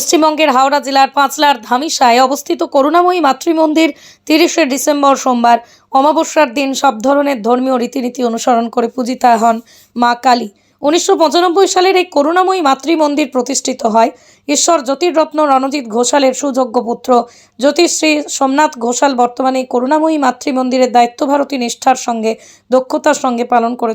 পশ্চিমবঙ্গের হাওড়া জেলার পাঁচলার ধামিসায় অবস্থিত করুণাময়ী মাতৃমন্দির তিরিশে ডিসেম্বর সোমবার অমাবস্যার দিন সব ধরনের ধর্মীয় রীতিনীতি অনুসরণ করে পূজিতা হন মা কালী। উনিশশো পঁচানব্বই সালের এই করুণাময়ী মাতৃমন্দির প্রতিষ্ঠিত হয়। ঈশ্বর জ্যোতির্রত্ন রণজিৎ ঘোষালের সুযোগ্য পুত্র। জ্যোতিশ্রী সোমনাথ ঘোষাল বর্তমানে করুণাময়ী মাতৃমন্দিরের দায়িত্বভারতী নিষ্ঠার সঙ্গে, দক্ষতার সঙ্গে পালন করে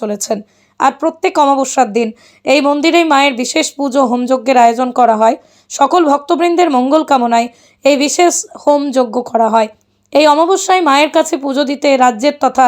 চলেছেন। আর প্রত্যেক অমাবস্যার দিন এই মন্দিরেই মায়ের বিশেষ পুজো, হোমযজ্ঞের আয়োজন করা হয়। সকল ভক্তবৃন্দের মঙ্গল কামনায় এই বিশেষ হোম যজ্ঞ করা হয়। এই অমাবস্যায় মায়ের কাছে পুজো দিতে রাজ্যের তথা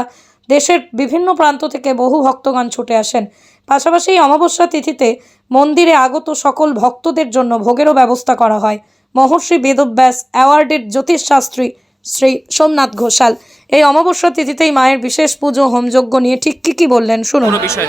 দেশের বিভিন্ন প্রান্ত থেকে বহু ভক্তগণ ছুটে আসেন। পাশাপাশি এই অমাবস্যা তিথিতে মন্দিরে আগত সকল ভক্তদের জন্য ভোগেরও ব্যবস্থা করা হয়। মহর্ষি বেদব্যাস, অ্যাওয়ার্ডেড জ্যোতিষশাস্ত্রী শ্রী সোমনাথ ঘোষাল। এই অমাবস্যা তিথিতেই মায়ের বিশেষ পুজো, হোমযজ্ঞ নিয়ে ঠিক কী কী বললেন? শুনুন। বিষয়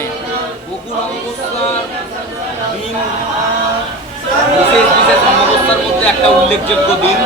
একটা উল্লেখযোগ্য দিন।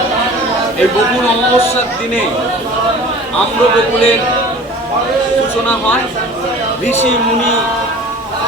এই বকুল অমাবস্যার দিনে আম্র সূচনা হয়। ঋষি, মুনি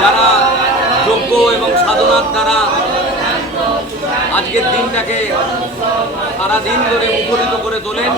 যারা যজ্ঞ এবং সাধনার দ্বারা আজকের দিনটাকে সারা দিন ধরে মুখরিত করে তোলেন।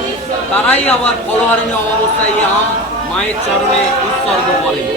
তারাই আবার ফলহারণী অমাবস্যায় এই আম মায়ের চরণে উৎসর্গ করেন।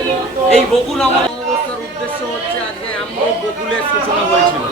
এই বকুল অমাবস্যার উদ্দেশ্য হচ্ছে আজকে আম্র বকুলের সূচনা হয়েছিল।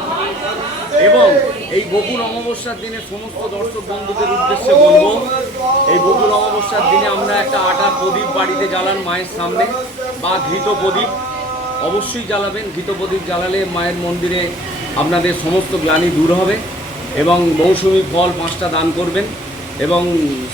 এবং এই বকুল অমাবস্যার দিনে সমস্ত দর্শক বন্ধুদের উদ্দেশ্যে বলব, এই বকুল অমাবস্যার দিনে আমরা একটা আটার প্রদীপ বাড়িতে জ্বালান মায়ের সামনে, বা ঘৃত প্রদীপ। অবশ্যই জ্বালাবেন, ঘৃত প্রদীপ জ্বালালে মায়ের মন্দিরে আপনাদের সমস্ত গ্লানি দূর হবে এবং মৌসুমি ফল পাঁচটা দান করবেন এবং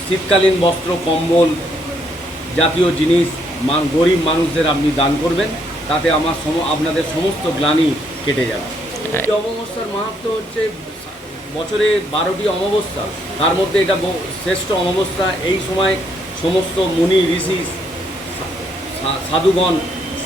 শীতকালীন বস্ত্র, কম্বল জাতীয় জিনিস গরিব মানুষদের আপনি দান করবেন। তাতে আমার সম, আপনাদের সমস্ত গ্লানি কেটে যাবে। এই অমাবস্যার মাহাত্ম হচ্ছে বছরে বারোটি অমাবস্যা। তার মধ্যে এটা শ্রেষ্ঠ অমাবস্যা। এই সময় সমস্ত মুনি, ঋষি সাধুগণ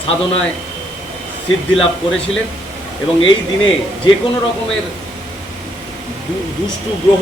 সাধনায় সিদ্ধি লাভ করেছিলেন। এবং এই দিনে যে কোনো রকমের দু- দুষ্টু গ্রহ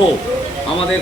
আমাদের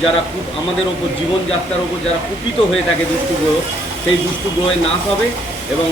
যারা কু- আমাদের ওপর জীবনযাত্রার ওপর যারা কুপিত হয়ে থাকে দুষ্টু গ্রহ সেই দুষ্টু গ্রহে নাশ হবে এবং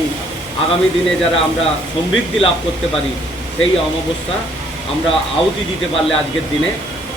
আগামী দিনে যারা আমরা সমৃদ্ধি লাভ করতে পারি সেই অমাবস্যা আমরা আহুতি দিতে পারলে আজকের দিনে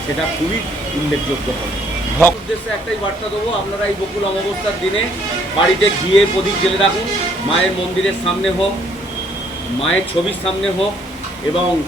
সেটা খুবই উল্লেখযোগ্য হবে। ভক্ত উদ্দেশ্যে একটাই বার্তা দেবো আপনারা এই বকুল অমাবস্যার দিনে বাড়িতে ঘিয়ে প্রদীপ জেলে রাখুন মায়ের মন্দিরের সামনে হোক মায়ের ছবির সামনে হোক এবং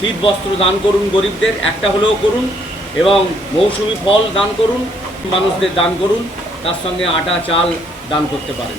শীত বস্ত্র দান করুন গরিবদের একটা হলেও করুন এবং মৌসুমি ফল দান করুন মানুষদের দান করুন তার সঙ্গে আটা চাল দান করতে পারেন।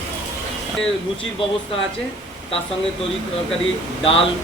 লুচির ব্যবস্থা আছে তার সঙ্গে তরি তরকারি ডাল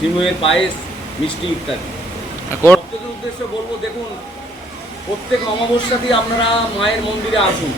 সিমের পায়েস মিষ্টি ইত্যাদি। কোর- ভক্তদের উদ্দেশ্যে বলব দেখুন প্রত্যেক অমাবস্যাতেই আপনারা মায়ের মন্দিরে আসুন।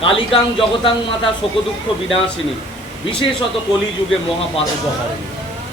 কালিকাং জগতাং মাতা শোকদুঃখ বিনাশিনী। বিশেষত কলিযুগে মহাপাতক হরেন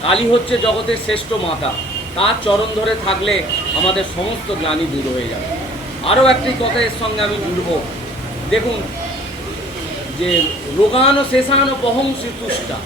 কালী হচ্ছে জগতের শ্রেষ্ঠ মাতা। তার চরণ ধরে থাকলে আমাদের সমস্ত গ্লানি দূর হয়ে যাবে। আরও একটি কথা এর সঙ্গে আমি জুড়ব। দেখুন, যে রোগান শেষান বহং শ্রীতুষ্টা,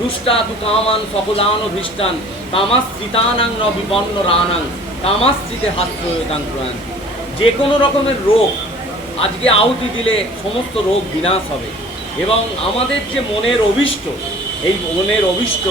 রুষ্টা তু কামান সকলান ভীষ্টান, তামাশ্রিতানাং ন বিপন্ন রানাং, তামাশ্রিতে হাত প্রয়োগান যে কোনো রকমের রোগ আজকে আহুতি দিলে সমস্ত রোগ বিনাশ হবে। এবং আমাদের যে মনের অভিষ্ট, এই মনের অভিষ্ট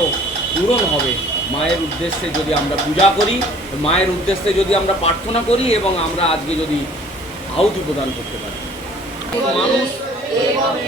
পূরণ হবে মায়ের উদ্দেশ্যে যদি আমরা পূজা করি, মায়ের উদ্দেশ্যে যদি আমরা প্রার্থনা করি এবং আমরা আজকে যদি আহুতি প্রদান করতে পারি। মানুষ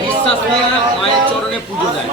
বিশ্বাস নিয়ে মায়ের চরণে পুজো দেয়।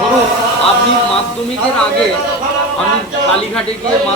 ধরুন আপনি মাধ্যমিকের আগে আমি কালীঘাটে গিয়ে মা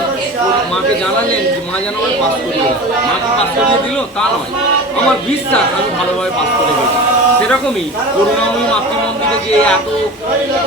মাকে জানালেন যে মা যেন আমার পাস করিয়ে মাকে পাস করিয়ে দিল, তা নয়। আমার বিশ্বাস আমি ভালোভাবে পাস করে গেছি সেরকমই করুণাময়ী মাতৃমন্দিরে যে এত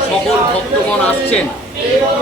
সকল ভক্তগণ আসছেন,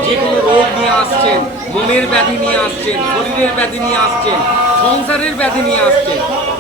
যে কোনো রোগ নিয়ে আসছেন, মনের ব্যাধি নিয়ে আসছেন, শরীরের ব্যাধি নিয়ে আসছেন, সংসারের ব্যাধি নিয়ে আসছেন,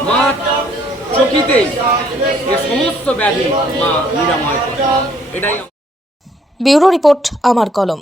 মা চকিতেই এ সমস্ত ব্যাধি মা নিরাময় করে এটাই ব্যুরো রিপোর্ট, আমার কলম।